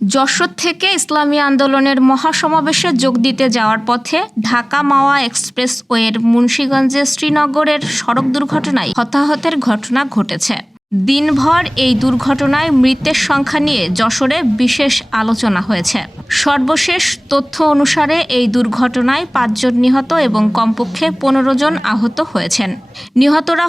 যশোর থেকে ইসলামী আন্দোলনের মহাসমাবেশে যোগ দিতে যাওয়ার পথে ঢাকা মাওয়া এক্সপ্রেসওয়ের মুন্সীগঞ্জে শ্রীনগরের সড়ক দুর্ঘটনায় হতাহতের ঘটনা ঘটেছে। দিনভর এই দুর্ঘটনায় মৃতের সংখ্যা নিয়ে যশোরে বিশেষ আলোচনা হয়েছে। সর্বশেষ তথ্য অনুসারে এই দুর্ঘটনায় পাঁচজন নিহত এবং কমপক্ষে পনেরো জন আহত হয়েছেন। নিহতরা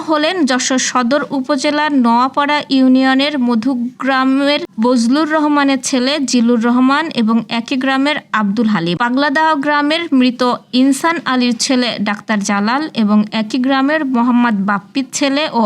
হলেন যশোর সদর উপজেলার নোয়াপাড়া ইউনিয়নের মধুগ্রামের বজলুর রহমানের ছেলে জিলুর রহমান এবং একই গ্রামের আব্দুল হালিম। পাগলাদাহ গ্রামের মৃত ইনসান আলীর ছেলে ডাক্তার জালাল এবং একই গ্রামের মোহাম্মদ বাপ্পির ছেলে ও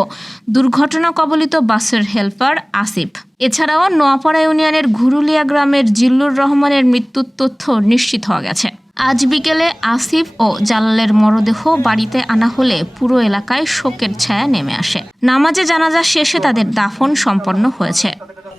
দুর্ঘটনা কবলিত বাসের হেল্পার আসিফ। এছাড়াও নোয়াপাড়া ইউনিয়নের ঘুরুলিয়া গ্রামের জিল্লুর রহমানের মৃত্যুর তথ্য নিশ্চিত হওয়া গেছে। আজ বিকেলে আসিফ ও জালালের মরদেহ বাড়িতে আনা হলে পুরো এলাকায় শোকের ছায়া নেমে আসে। নামাজে জানাজা শেষে তাদের দাফন সম্পন্ন হয়েছে।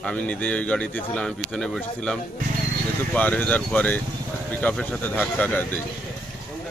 আমি নিজেই ওই গাড়িতে ছিলাম, আমি পিছনে বসেছিলাম। সেতু পার হয়ে যাওয়ার পরে পিক সাথে ধাক্কা খায় দেয়।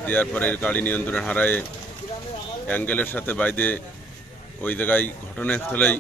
দেওয়ার পরে গাড়ি নিয়ন্ত্রণ হারায়। অ্যাঙ্গেলের সাথে বাইদে ওই জায়গায় ঘটনাস্থলেই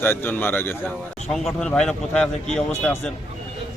চারজন মারা গেছে। সংগঠনের ভাইরা কোথায় আছে, কি অবস্থায় আছেন?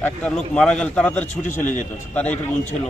একটা লোক মারা গেলে তাড়াতাড়ি ছুটে চলে যেত, তারা এইটুকু ছিল।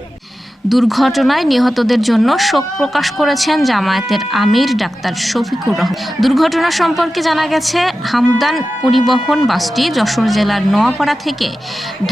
দুর্ঘটনায় নিহতদের জন্য শোক প্রকাশ করেছেন জামায়াতের আমির ডাক্তার শফিকুর রহমান। দুর্ঘটনা সম্পর্কে জানা গেছে, হামদান পরিবহন বাসটি যশোর জেলার নোয়াপাড়া থেকে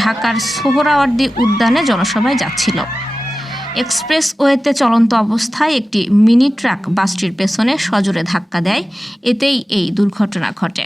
ঢাকার সোহরাওয়ার্দী উদ্যানে জনসভায় যাচ্ছিল। এক্সপ্রেসওয়েতে চলন্ত অবস্থায় একটি মিনি ট্রাক বাসটির পেছনে সজোরে ধাক্কা দেয়, এতেই এই দুর্ঘটনা ঘটে।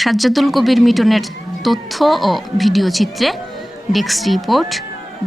সাজ্জাদুল কবির মিটনের তথ্য ও ভিডিও চিত্রে ডেস্ক রিপোর্ট,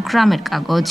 গ্রামের কাগজ।